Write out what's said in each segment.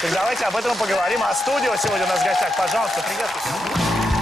Так давайте об этом поговорим. А студио сегодня у нас в гостях. Пожалуйста, приветствуйте.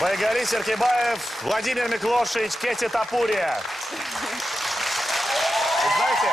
Байгали Серкибаев, Владимир Миклошич, Кети Тапурия. Знаете,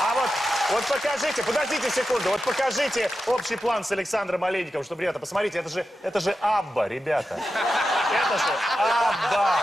а вот, вот покажите, подождите секунду, вот покажите общий план с Александром Олейниковым, чтобы, ребята, посмотрите, это же, это же Абба, ребята. Это же Абба.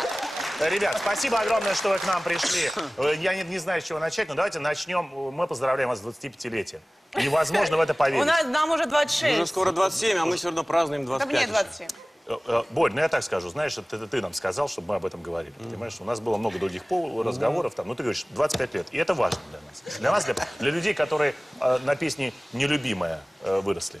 Ребят, спасибо огромное, что вы к нам пришли. Я не, не знаю, с чего начать, но давайте начнем. Мы поздравляем вас с 25-летием. Невозможно в это У поверить. нас, нам уже 26. Уже скоро 27, а мы все равно празднуем Да 25. мне еще. 27. Э, э, Борь, ну я так скажу, знаешь, это ты, ты нам сказал, чтобы мы об этом говорили. Понимаешь, у нас было много других пол- разговоров, там, ну ты говоришь, 25 лет, и это важно для нас. Для нас, для, для людей, которые э, на песне «Нелюбимая» э, выросли.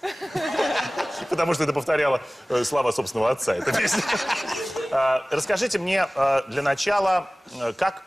Потому что это повторяла э, слава собственного отца, эта песня. А, Расскажите мне э, для начала, э, как,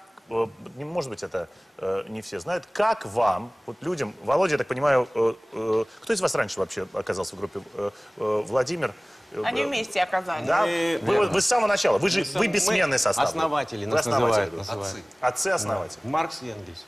не- может быть, это э, не все знают, как вам, вот людям, Володя, я так понимаю, э, э, кто из вас раньше вообще оказался в группе? Э, э, Владимир? э, Они э, вместе оказались. Да? Мы- Вы, вы с самого начала, вы же, Мы вы бессменный мы состав. Основатели нас основатели называют. группы. называют. Отцы-основатели. Маркс и Энгельс.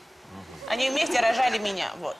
Они вместе рожали меня. Вот.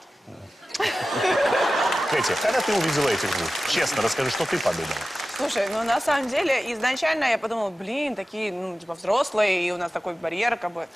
Кэти, когда ты увидела этих двух? Честно, расскажи, что ты подумала? Слушай, ну на самом деле изначально я подумала, блин, такие, ну, типа взрослые, и у нас такой барьер, как бы,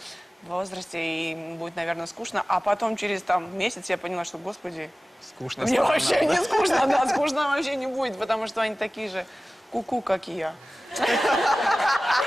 в возрасте, и будет, наверное, скучно. А потом через там месяц я поняла, что, господи, Скучно мне стало. вообще не скучно, да, скучно вообще не будет, потому что они такие же куку, как и я.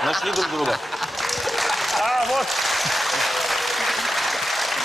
Нашли друг друга. А вот...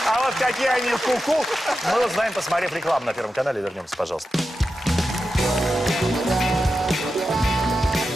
А вот какие они куку, мы узнаем, посмотрев рекламу на Первом канале. Вернемся, пожалуйста.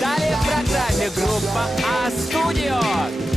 Далее в программе группа А-студио.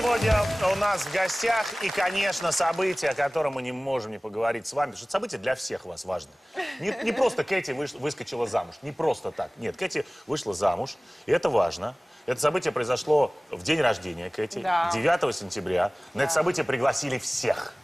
Сегодня у нас в гостях. И, конечно, событие, о котором мы не можем не поговорить с вами. Потому что событие для всех вас важно. Не, не просто Кэти выш- выскочила замуж. Не просто так. Нет, Кэти вышла замуж. И это важно. Это событие произошло в день рождения Кэти, Да. 9 сентября. На это событие пригласили всех.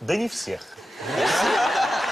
Да не всех.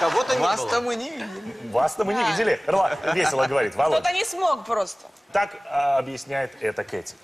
Кого-то не Вас было. там и не видели. Вас-то мы не видели. Рла весело говорит. Володя. Кто-то не смог просто. Так а, объясняет это Кэти.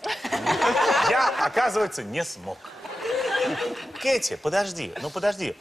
Я, оказывается, не смог. Кэти, подожди, ну подожди.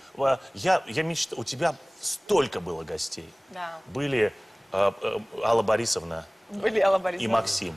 Я, я мечтаю, у тебя столько было гостей. Да. Были а, а, Алла Борисовна Были Алла и Борисовна. Максим.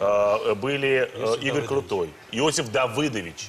А, Были а, Игорь Крутой, Иосиф Давыдович,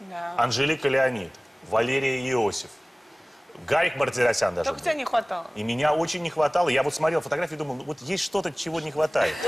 Да. Анжелика Леонид, Валерия Иосиф, Гарик Мартиросян даже Только тебя не хватало. И меня очень не хватало. Я вот смотрел фотографии и думал, ну, вот есть что-то, чего не хватает.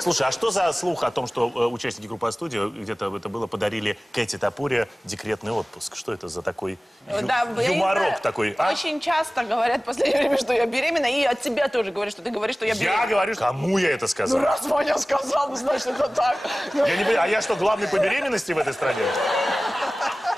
Слушай, а что за слух о том, что э, участники группы «А-студио» где-то это было, подарили Кэти Тапуре декретный отпуск? Что это за такой ю- Да, я юморок знаю, такой? а? Очень часто говорят в последнее время, что я беременна, и от тебя тоже говорят, что ты говоришь, что я Я беременна. говорю, что- кому я это Ну, сказал? раз Ваня сказал, ну, значит, это так. Я не понимаю, а я что, главный по беременности в этой стране?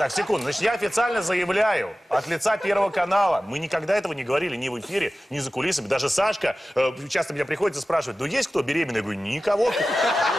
Так, секунду. Значит, я официально заявляю от лица Первого канала. Мы никогда этого не говорили ни в эфире, ни за кулисами. Даже Сашка э, часто меня приходится спрашивать, ну есть кто беременный? Я говорю, никого.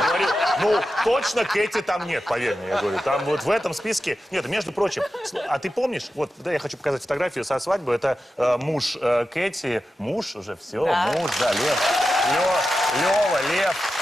Говорю, ну точно Кэти там нет, поверь мне. Я говорю, там вот в этом списке... Нет, между прочим, а ты помнишь, вот, да, я хочу показать фотографию со свадьбы. Это э, муж э, Кэти. Муж уже, все, Да. муж, да, Лев. Лё- Лёва, Лев.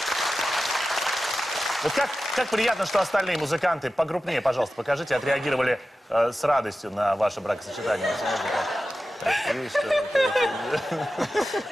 Вот как, как приятно, что остальные музыканты, погруппнее, пожалуйста, покажите, отреагировали э, с радостью на ваше бракосочетание.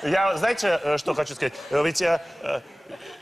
Я, знаете, э, что хочу сказать? Э, Ведь, э, э,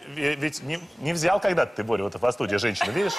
ве- ведь не, не взял когда-то ты, Боря, вот в студии женщину, видишь?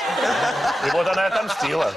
И вот она и отомстила.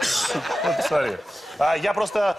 Вот посмотри. А, я просто,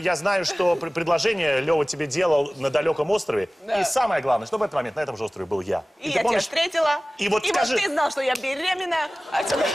я знаю, что пр- предложение Лева тебе делал на далеком острове. Да. И самое главное, что в этот момент на этом же острове был я. И, ты я помнишь, тебя встретила. И вот скажи- ты знал, что я беременна. А тебе-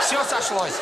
Все сошлось.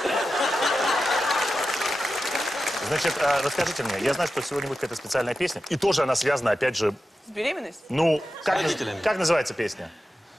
Значит, э, расскажите мне, я знаю, что сегодня будет какая-то специальная песня, и тоже она связана, опять же, С беременностью? Ну, как, родителями. как называется песня?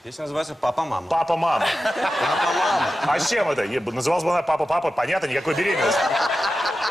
Песня называется «Папа-мама». Папа-мама. А с чем это? Называлась бы она папа-папа, понятно, никакой беременности.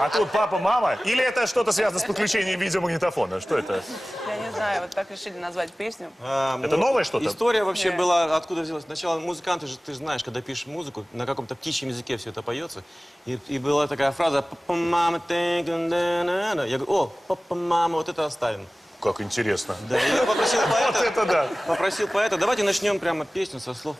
А тут папа-мама? Или это что-то связано с подключением видеомагнитофона? Что это? Я не знаю, вот так решили назвать песню. А, Это ну, новое что-то? История вообще Да. была, откуда взялась. Сначала музыканты же, ты же знаешь, когда пишешь музыку, на каком-то птичьем языке все это поется. И, и была такая фраза «Папа, мама, think and then and-». Я говорю, о, папа, мама, вот это оставим. Как интересно. Да, и я попросил Вот поэта, это да. попросил поэта, давайте начнем прямо песню со слов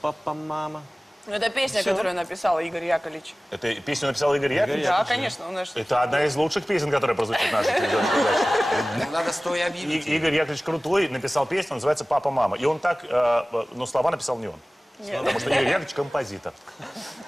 «Папа, мама». Ну, Это песня, Всё. которую написал Игорь Яковлевич. Это песню написал Игорь Яковлевич? Да, конечно. У нас Это одна из лучших песен, которая прозвучит в нашей телевизионной передаче. Надо стоя И- объявить. Игорь Яковлевич Крутой написал песню, называется «Папа-мама». И он так, э, э, но слова написал не он. Нет. Потому что Игорь Яковлевич композитор.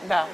Да.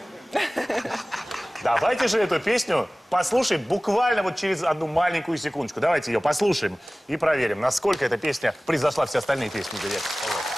Давайте же эту песню послушаем буквально вот через одну маленькую секундочку. Давайте ее послушаем и проверим, насколько эта песня превзошла все остальные песни Игоря Яковлевича. Пожалуйста.